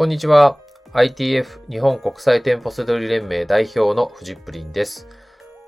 こんにちは。ITF 日本国際店舗セドリ連盟代表のフジップリンです。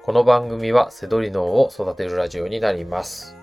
この番組はセドリ脳を育てるラジオになります。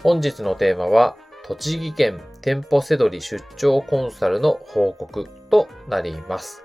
本日のテーマは、栃木県店舗セドリ出張コンサルの報告となります。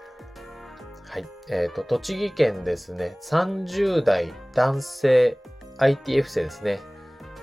はい。えっ、と、栃木県ですね、30代男性 ITF 生ですね、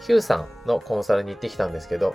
ヒューさんのコンサルに行ってきたんですけど、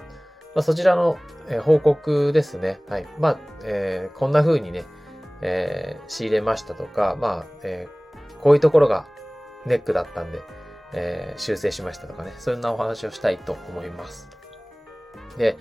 まあ、そちらの、え報告ですね。はい。まあ、えーこんな風にね、えー仕入れましたとか、まあ、えーこういうところがネックだったんで、えー修正しましたとかね、そんなお話をしたいと思います。で、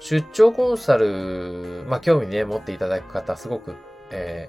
出張コンサル、まあ、興味ね、持っていただく方、すごく、え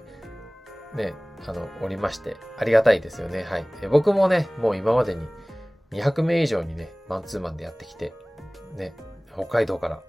ーね、あの、おりまして、ありがたいですよね。はい。え僕もね、もう今までに200名以上にね、マンツーマンでやってきて、ね、北海道から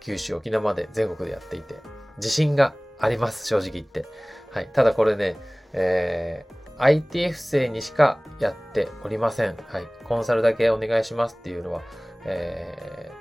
九州、沖縄まで全国でやっていて、自信があります、正直言って。はい。ただこれね、えー、ITF 生にしかやっておりません。はい。コンサルだけお願いしますっていうのは、え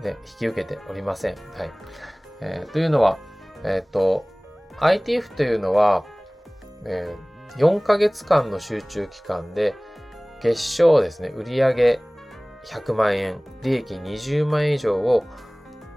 ー、ね、引き受けておりません。はい。えーというのは、えっ、と、ITF というのは、えー4ヶ月間の集中期間で、月賞ですね、売上100万円、利益20万円以上を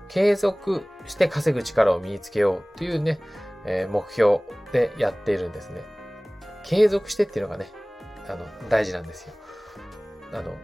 継続して稼ぐ力を身につけようというね、えー目標でやっているんですね。継続してっていうのがね、あの、大事なんですよ。あの、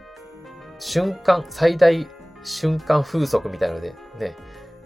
瞬間、最大瞬間風速みたいなので、ね、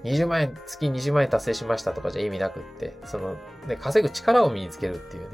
20万円、月20万円達成しましたとかじゃ意味なくって、その、ね、稼ぐ力を身につけるっていうね、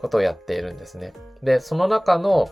ことをやっているんですね。で、その中の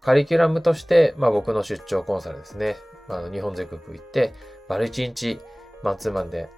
カリキュラムとして、まあ僕の出張コンサルですね。あの日本全国行って、丸1日マンツーマンで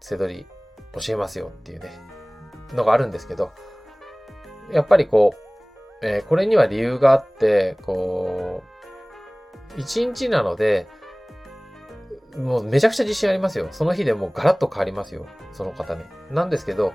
背取り教えますよっていうね、のがあるんですけど、やっぱりこう、えーこれには理由があって、こう、1日なので、もうめちゃくちゃ自信ありますよ。その日でもうガラッと変わりますよ。その方ね。なんですけど、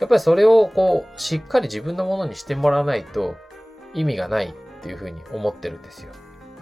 やっぱりそれをこう、しっかり自分のものにしてもらわないと意味がないっていうふうに思ってるんですよ。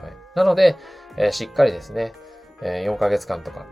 はい。なので、えーしっかりですね、えー4ヶ月間とか、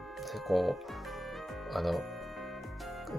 こう、あの、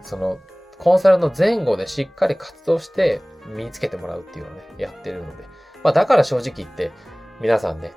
その、コンサルの前後でしっかり活動して身につけてもらうっていうのをね、やってるので。まあだから正直言って、皆さんね、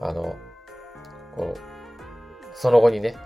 あの、こう、その後にね、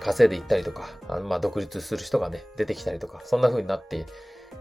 稼いでいったりとか、あのまあ、独立する人がね、出てきたりとか、そんな風になって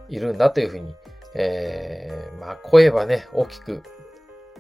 いるんだという風に、えーまあ、声はね、大きく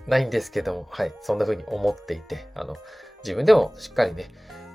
ないんですけども、はい、そんな風に思っていて、あの、自分でもしっかりね、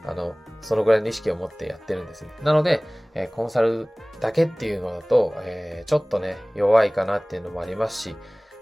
あの、そのぐらいの意識を持ってやってるんですね。なので、えーコンサルだけっていうのだと、えーちょっとね、弱いかなっていうのもありますし、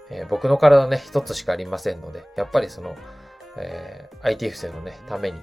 えー僕の体ね、一つしかありませんので、やっぱりその、えー ITF 生のね、ために、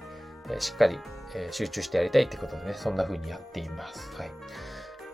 えーしっかり、えー集中してやりたいってことでね、そんな風にやっています。はい。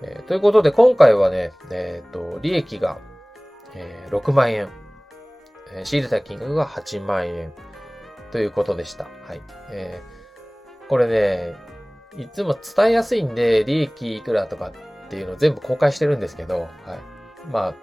えーということで、今回はね、えっ、と、利益が、えー6万円、えー仕入れた金額が8万円ということでした。はい。えーこれね、いつも伝えやすいんで、利益いくらとかっていうのを全部公開してるんですけど、はい。ま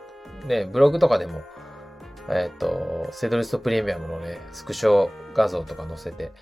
あ、ね、ブログとかでも、えっ、と、セドリストプレミアムのね、スクショ画像とか載せて、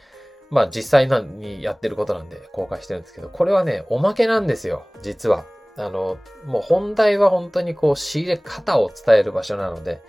まあ実際にやってることなんで公開してるんですけど、これはね、おまけなんですよ、実は。あの、もう本題は本当にこう仕入れ方を伝える場所なので、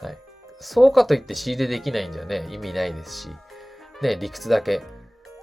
はい。そうかといって仕入れできないんじゃね、意味ないですし、ね、理屈だけ。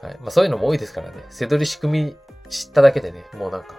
はい。まあそういうのも多いですからね。セドリ仕組み知っただけでね、もうなんか、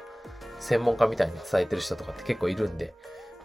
専門家みたいに伝えてる人とかって結構いるんで、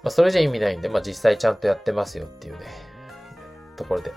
まあそれじゃ意味ないんで、まあ実際ちゃんとやってますよっていうね、ところで、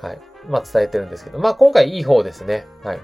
はい。まあ伝えてるんですけど、まあ今回いい方ですね。はい。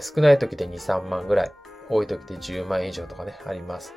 少ない時で2、3万ぐらい、多い時で10万円以上とかね、あります。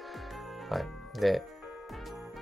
はい。で、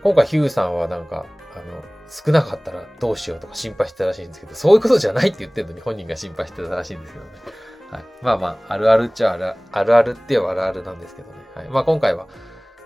今回ヒューさんはなんか、あの、少なかったらどうしようとか心配してたらしいんですけど、そういうことじゃないって言ってるのに本人が心配してたらしいんですけどね。はい。まあまあ、あるあるっちゃあるあるあるって言えばあるあるなんですけどね。はい。まあ今回は、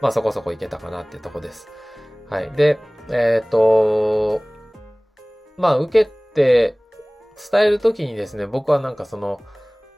まあそこそこいけたかなっていうとこです。はい。で、えっ、と、まあ受けて伝えるときにですね、僕はなんかその、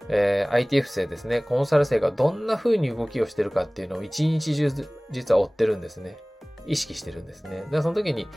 えー ITF 生ですね、コンサル生がどんな風に動きをしてるかっていうのを一日中実は追ってるんですね。意識してるんですね。で、その時に、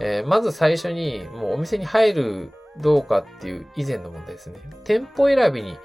えーまず最初にもうお店に入るどうかっていう以前の問題ですね。店舗選びに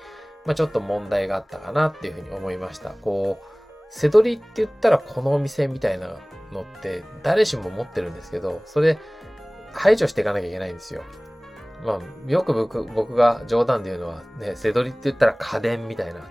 まあ、ちょっと問題があったかなっていうふうに思いました。こう、背取りって言ったらこのお店みたいなのって誰しも持ってるんですけど、それ排除していかなきゃいけないんですよ。まあ、よく僕僕が冗談で言うのは、ね、背取りって言ったら家電みたいな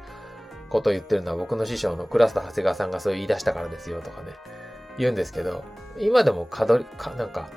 ことを言ってるのは僕の師匠のクラスタ長谷川さんがそう言い出したからですよとかね、言うんですけど、今でも家取り、かなんか、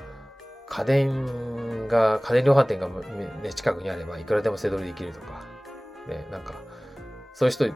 家電が、家電量販店が、ね、近くにあればいくらでも背取りできるとか、ね、なんか、そういう人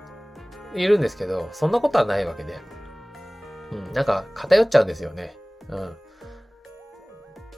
いるんですけど、そんなことはないわけで、うん、なんか偏っちゃうんですよね。うん。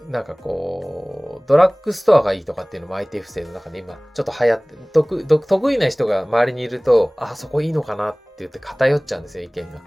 なんかこう、ドラッグストアがいいとかっていうのも IT 不正の中で今ちょっと流行って、得得意な人が周りにいると、あ、そこいいのかなって言って偏っちゃうんですよ、意見が。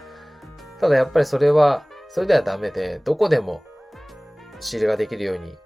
ただやっぱりそれは、それではダメで、どこでも仕入れができるように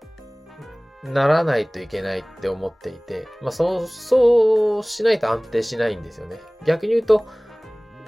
ならないといけないって思っていて、まあそう、そうしないと安定しないんですよね。逆に言うと、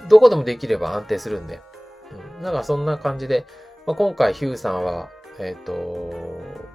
どこでもできれば安定するんで。うん。なんかそんな感じで、まあ、今回ヒューさんは、えっ、ー、と、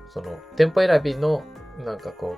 その、店舗選びの、なんかこ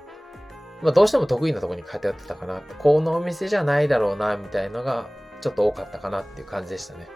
う、まあどうしても得意なところに偏ってたかな、このお店じゃないだろうな、みたいのが、ちょっと多かったかなっていう感じでしたね。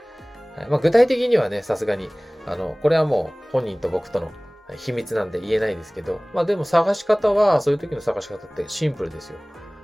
はいまあ、具体的にはね、さすがに、あの、これはもう本人と僕との秘密なんで言えないですけど、まあでも探し方は、そういう時の探し方ってシンプルですよ。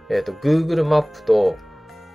えっ、ー、と、Google マップと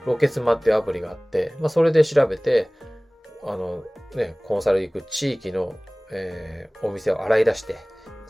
ロケスマっていうアプリがあって、まあそれで調べて、あの、ね、コンサル行く地域の、えー、お店を洗い出して、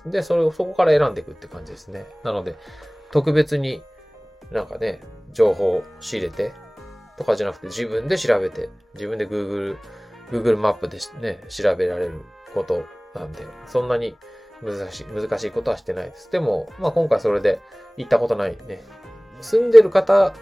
で、それをそこから選んでいくって感じですね。なので、特別になんかね、情報を仕入れて、とかじゃなくて自分で調べて、自分で Google Google マップでね、調べられることなんで、そんなに難しい、難しいことはしてないです。でも、まあ今回それで行ったことないね、住んでる方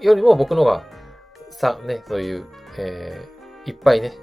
よりも僕のが、さ、ね、そういう、えー、いっぱいね、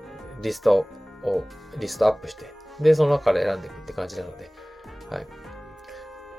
リストを、リストアップして、で、その中から選んでいくって感じなので、はい。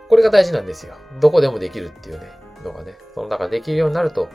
これが大事なんですよ。どこでもできるっていうね、のがね、その中できるようになると、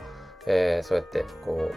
えー、そうやって、こう、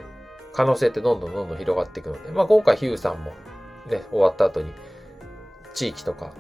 可能性ってどんどんどんどん広がっていくので、まあ今回ヒューさんもね、終わった後に地域とか、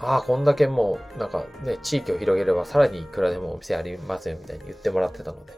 ああ、こんだけもうなんかね、地域を広げればさらにいくらでもお店ありますよみたいに言ってもらってたので、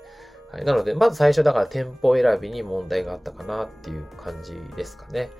はい。なので、まず最初だから店舗選びに問題があったかなっていう感じですかね。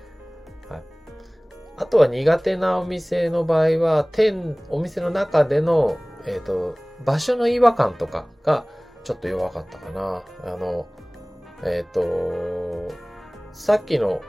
はい。あとは苦手なお店の場合は、店、お店の中での、えっ、ー、と、場所の違和感とかがちょっと弱かったかな。あの、えっ、ー、と、さっきの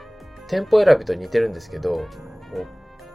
店舗選びと似てるんですけど、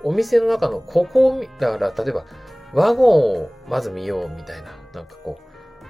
お店の中のここを見だから例えばワゴンをまず見ようみたいな、なんかこ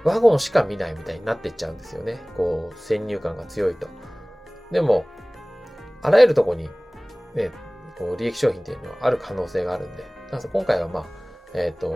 う、ワゴンしか見ないみたいになってっちゃうんですよね。こう、先入観が強いと。でも、あらゆるとこに、ね、こう、利益商品っていうのはある可能性があるんで、今回はまあ、えっ、ー、と、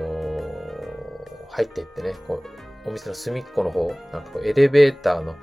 入っていってね、こう、お店の隅っこの方、なんかこう、エレベーターの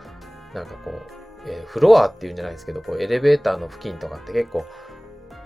なんかこう、えー、フロアっていうんじゃないですけど、こうエレベーターの付近とかって結構、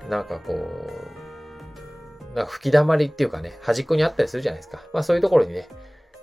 なんかこう、なんか吹き溜まりっていうかね、端っこにあったりするじゃないですか。まあそういうところにね、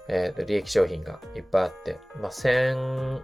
えっ、ー、と、利益商品がいっぱいあって、まあ千、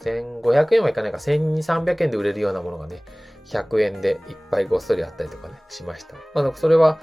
1500円はいかないか、1300円で売れるようなものがね、100円でいっぱいごっそりあったりとかね、しました。まあ、それは、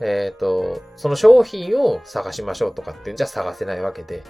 えっ、ー、と、その商品を探しましょうとかっていうんじゃ探せないわけで、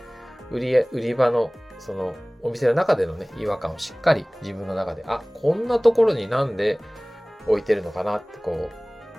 売り、売り場の、その、お店の中でのね、違和感をしっかり自分の中で、あ、こんなところになんで置いてるのかなって、こう、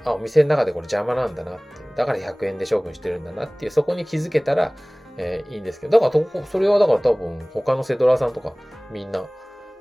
あ、お店の中でこれ邪魔なんだなっていう。だから100円で処分してるんだなっていう、そこに気づけたら、えー、いいんですけど、だからそれはだから多分他のセドラーさんとかみんな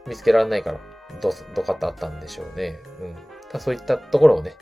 見つけられないから、ど、どかってあったんでしょうね。うん。たそういったところをね、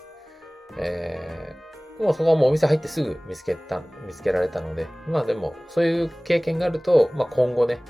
えもうそこはもうお店入ってすぐ見つけた、見つけられたので、まあでも、そういう経験があると、まあ今後ね、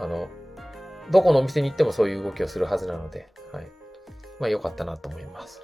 あの、どこのお店に行ってもそういう動きをするはずなので、はい。まあ良かったなと思います。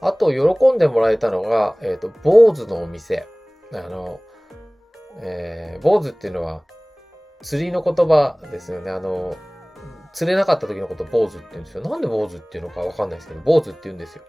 あと、喜んでもらえたのが、えっ、ー、と、坊主のお店。あの、えー、坊主っていうのは、釣りの言葉ですよね。あの、釣れなかった時のこと坊主って言うんですよ。なんで坊主っていうのかわかんないですけど、坊主って言うんですよ。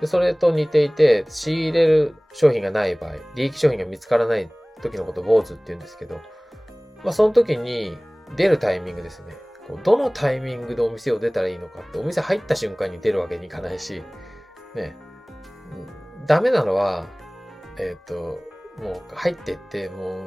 で、それと似ていて、仕入れる商品がない場合、利益商品が見つからない時のことを坊主って言うんですけど、まあその時に出るタイミングですね。こうどのタイミングでお店を出たらいいのかって、お店入った瞬間に出るわけにいかないし、ね、ダメなのは、えっ、ー、と、もう入ってって、もう、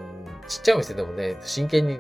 ちっちゃいお店でもね、真剣に、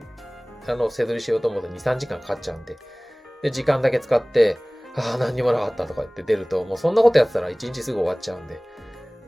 あの、背取りしようと思うと2、3時間かかっちゃうんで、で、時間だけ使って、ああ、何にもなかったとか言って出ると、もうそんなことやってたら1日すぐ終わっちゃうんで、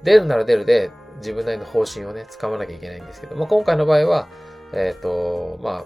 出るなら出るで、自分なりの方針をね、掴まなきゃいけないんですけど、まあ、今回の場合は、えっ、ー、と、まあ、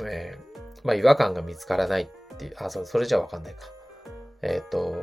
えー、まあ、違和感が見つからないっていう、あ、そそれじゃわかんないか。えっ、ー、と、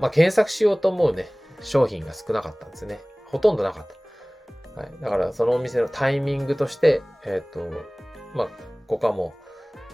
まあ、検索しようと思うね、商品が少なかったんですね。ほとんどなかった。はい。だから、そのお店のタイミングとして、えっ、ー、と、まあ、ここはも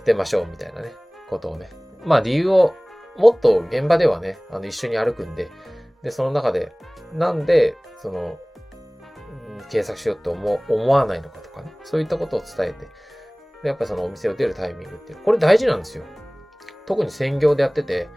う出ましょうみたいなね、ことをね。まあ、理由を、もっと現場ではね、あの、一緒に歩くんで、で、その中で、なんで、その、検索しようって思思わないのかとかね。そういったことを伝えて、でやっぱりそのお店を出るタイミングって、これ大事なんですよ。特に専業でやってて、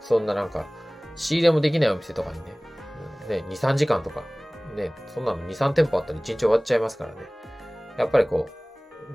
そんななんか、仕入れもできないお店とかにね、ね、2、3時間とか、ね、そんなの2、3店舗あったら1日終わっちゃいますからね。やっぱりこう、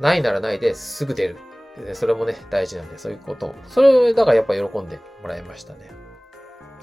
ないならないですぐ出る。それもね、大事なんで、そういうことを。それを、だからやっぱ喜んでもらいましたね。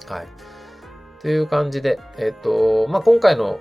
はい。という感じで、えっ、と、まあ、今回の、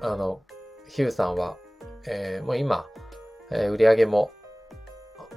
あの、ヒューさんは、えー、もう今、えー、売り上げも、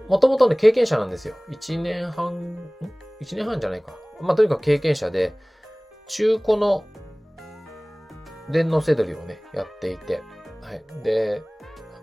もともとね、経験者なんですよ。1年半、ん ?1 年半じゃないか。まあ、とにかく経験者で、中古の電脳セドリをね、やっていて、はい。で、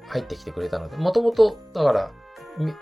入ってきてくれたので、もともと、だから、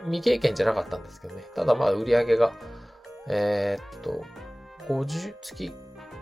未経験じゃなかったんですけどね。ただまあ、売り上げが、えー、っと、50、月、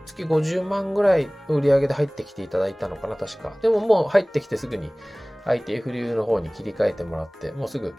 月50万ぐらい売り上げで入ってきていただいたのかな、確か。でももう入ってきてすぐに ITF 流の方に切り替えてもらって、もうすぐ、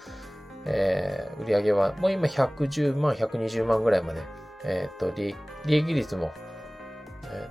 えー、売り上げはもう今110万、120万ぐらいまで、えっ、と、利益率も、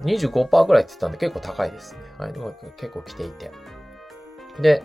25%ぐらいって言ったんで結構高いですね。はい、も結構来ていて。で、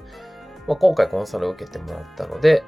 まあ、今回コンサルを受けてもらったので、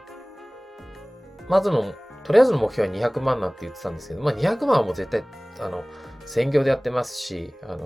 まずの、とりあえずの目標は200万なんて言ってたんですけど、まあ、200万はもう絶対、あの、専業でやってますし、あの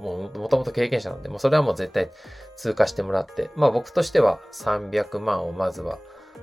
もう、もともと経験者なんで、もうそれはもう絶対通過してもらって、まあ僕としては300万をまずは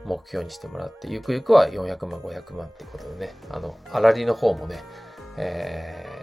目標にしてもらって、ゆくゆくは400万、500万っていうことでね、あの、あらりの方もね、えー、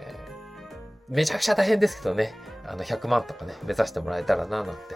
めちゃくちゃ大変ですけどね、あの、100万とかね、目指してもらえたらな、なんて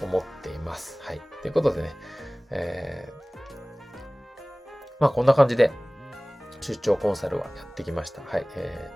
思っています。はい。ということでね、えー、まあこんな感じで、出張コンサルはやってきました。はい。え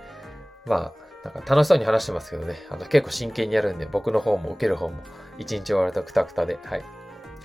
ー、まあ、なんか楽しそうに話してますけどね、あの結構真剣にやるんで、僕の方も受ける方も一日終わるとクタクタで、はい。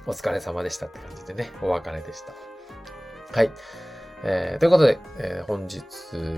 お疲れ様でしたって感じでね、お別れでした。はい。えー、ということで、えー、本日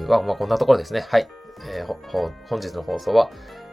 は、まあ、こんなところですね。はい。えー、本日の放送は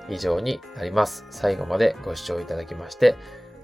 以上になります。最後までご視聴いただきまして、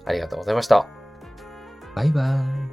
ありがとうございました。バイバイ。